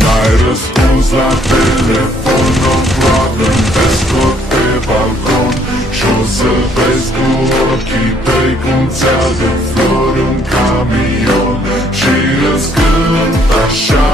N-ai răspuns la telefon O ploapă descot pe balcon Și o să vezi cu ochii tăi Cum ți-arde flori un camion Și răscând așa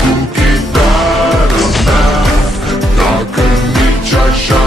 Cu chitară Dacă nici așa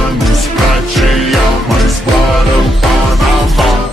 mai zboară în Panama.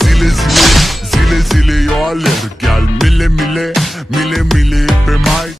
Zile, zile, zile, zile Eu alerg al meu mile mile mile